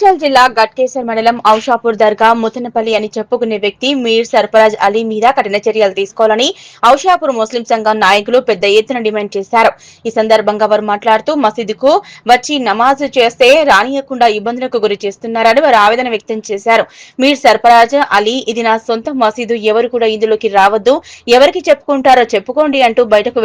జగిత్యాల జిల్లా గట్కేశ్వర్ మండలం ఔషాపూర్ దర్గా ముతనపల్లి అని చెప్పుకునే వ్యక్తి మీర్ సర్ఫరాజ్ అలీ మీద కఠిన చర్యలు తీసుకోవాలని ఔషాపూర్ ముస్లిం సంఘం నాయకులు పెద్ద ఎత్తున డిమాండ్ చేశారు. ఈ సందర్భంగా వారు మాట్లాడుతూ మసీదుకు వచ్చి నమాజ్ చేస్తే రానియకుండా ఇబ్బందులకు గురి చేస్తున్నారని వారు ఆవేదన వ్యక్తం చేశారు. మీర్ సర్ఫరాజ్ అలీ ఇది నా సొంత మసీదు ఎవరు కూడా ఇందులోకి రావద్దు. ఎవరికి చెప్పుకుంటారో చెప్పుకోండి అంటూ బయటకు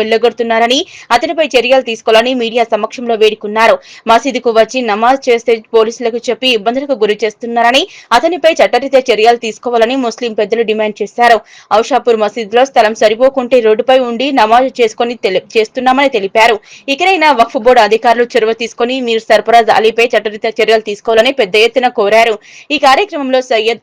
వెళ్ళగొడుతున్నారని అతనిపై చర్యలు తీసుకోవాలని మీడియా సమక్షంలో వేడుకున్నారు. మసీదుకు వచ్చి నమాజ్ చేస్తే పోలీసులకు చెప్పి ఇబ్బందులకు గురి చేస్తున్నారని అతనిపై చట్టరీత్యా చర్యలు తీసుకోవాలని ముస్లిం పెద్దలు డిమాండ్ చేశారు. ఔషాపూర్ మసీదులో స్థలం సరిపోకుంటే రోడ్డుపై ఉండి నమాజ్ చేసుకుని తెలి- చేస్తున్నామని తెలిపారు. ఇకనైనా వక్ఫ్ బోర్డు అధికారులు చొరవ తీసుకుని మీరు సర్ఫరాజ్ అలీపై చట్టరీత్యా చర్యలు తీసుకోవాలని పెద్ద ఎత్తున కోరారు. ఈ కార్యక్రమంలో Syed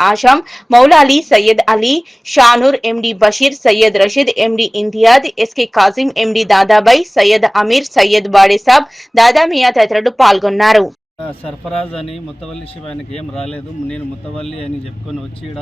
Asham Moulali Syed Ali Shanoor MD Basheer Syed Rasheed MD Imtiaz SK Kazim MD Dadabai Syed Ameer Syed Badesab Dadamiya తదితరులు పాల్గొన్నారు. సర్ఫరాజ్ అని ముత్తవల్లి శివ ఆయనకి ఏం రాలేదు. నేను ముత్తవల్లి అని చెప్పుకొని వచ్చి ఈడ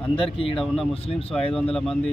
అందరికీ ఈడ ఉన్న ముస్లిమ్స్ ఐదు వందల మంది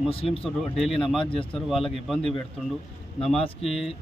ముస్లిమ్స్ రో- డైలీ నమాజ్ చేస్తారు. వాళ్ళకి ఇబ్బంది పెడుతుండు. నమాజ్కి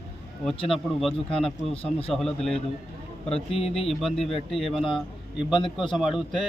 వచ్చినప్పుడు వజుఖాన కోసం సహులత లేదు. ప్రతిదీ ఇబ్బంది పెట్టి ఏమైనా ఇబ్బంది కోసం అడిగితే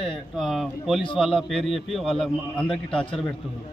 పోలీస్ వాళ్ళ పేరు చెప్పి వాళ్ళ అందరికీ టార్చర్ పెడుతుండ్రు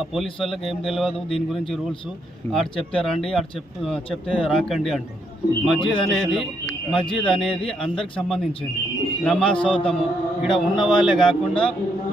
ఆ పోలీస్ వాళ్ళకి ఏం తెలియదు దీని గురించి రూల్స్. ఆడు చెప్తే రండి ఆడు చెప్ చెప్తే రాకండి అంటారు. మస్జిద్ అనేది మస్జిద్ అనేది అందరికి సంబంధించింది. నమాజ్ చదువుతాము ఇక్కడ ఉన్న వాళ్ళే కాకుండా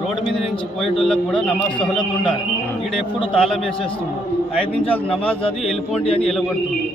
రోడ్డు మీద నుంచి పోయేటోళ్ళకి కూడా నమాజ్ సహలత ఉండాలి. ఇక్కడ ఎప్పుడు తాళం వేసేస్తుండు ఐదు నిమిషాలు నమాజ్ చదివి వెళ్ళిపోండి అని వెళ్ళగొడుతుంది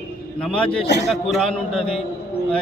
నమాజ్ చేసినాక ఖురాన్ ఉంటుంది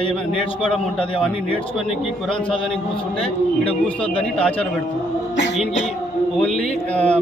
ఏమైనా నేర్చుకోవడం ఉంటుంది. అవన్నీ నేర్చుకోనికి ఖురాన్ చదవడానికి కూర్చుంటే ఇక్కడ కూర్చొద్దని టార్చర్ పెడుతుంది దీనికి ఓన్లీ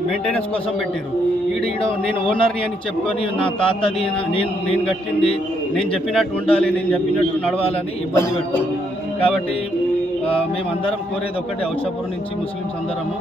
మెయింటెనెన్స్ కోసం పెట్టారు ఈడు ఈడ నేను ఓనర్ని అని చెప్పుకొని నా తాతది నేను నేను కట్టింది నేను చెప్పినట్టు ఉండాలి నేను చెప్పినట్టు నడవాలని ఇబ్బంది పెడుతుంది. కాబట్టి మేమందరం కోరేది ఒకటి ఔషాపురం నుంచి ముస్లిమ్స్ అందరము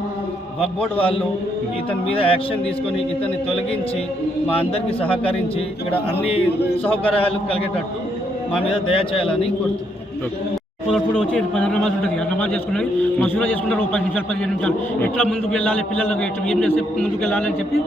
వక్ వాళ్ళు ఇతని మీద యాక్షన్ తీసుకొని ఇతన్ని తొలగించి మా అందరికీ సహకరించి ఇక్కడ అన్ని సౌకర్యాలు కలిగేటట్టు మా మీద దయ చేయాలని కోరుతున్నాం. ఇప్పుడు వచ్చి పదహారు నమాజ్ ఉంటుంది. ఆ నమాజ్ చేసుకున్నది మసూరా చేసుకుంటారు ఒక పది నిమిషాలు పదిహేను నిమిషాలు. ఎట్లా ముందుకు వెళ్ళాలి పిల్లలకు ఎట్లా ఏం చేస్తే ముందుకు వెళ్ళాలి అని చెప్పి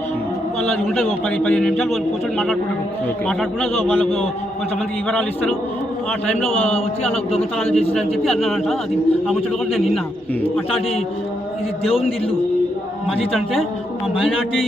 వాళ్ళది ఉంటుంది. ఒక పది పదిహేను నిమిషాలు వాళ్ళు కూర్చొని మాట్లాడుకుంటారు. మాట్లాడుకున్నా వాళ్ళకు కొంతమంది వివరాలు ఇస్తారు. ఆ టైంలో వచ్చి వాళ్ళకి దొంగతనాలు చేసిరని చెప్పి అన్నారంట. అది ఆ ముచ్చట కూడా నేను విన్నా. అట్లాంటి ఇది దేవుని ఇల్లు. మజీద్ అంటే మా మైనార్టీ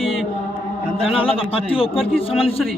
జనాలకు ప్రతి ఒక్కరికి సంబంధించింది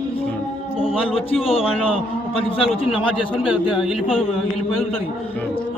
వాళ్ళు వచ్చి వాళ్ళు పది నిమిషాలు వచ్చి నమాజ్ చేసుకొని వెళ్ళిపో వెళ్ళిపోయి ఉంటుంది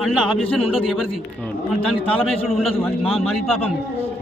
అందులో ఆబ్జెక్షన్ ఉండదు ఎవరిది. దానికి తాళమేసుడు ఉండదు. అది మా మరి పాపం.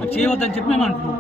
అది చేయవద్దని చెప్పి మేము అంటున్నాం.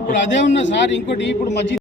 ఇప్పుడు అదే ఉన్నా సార్ ఇంకోటి ఇప్పుడు మధ్య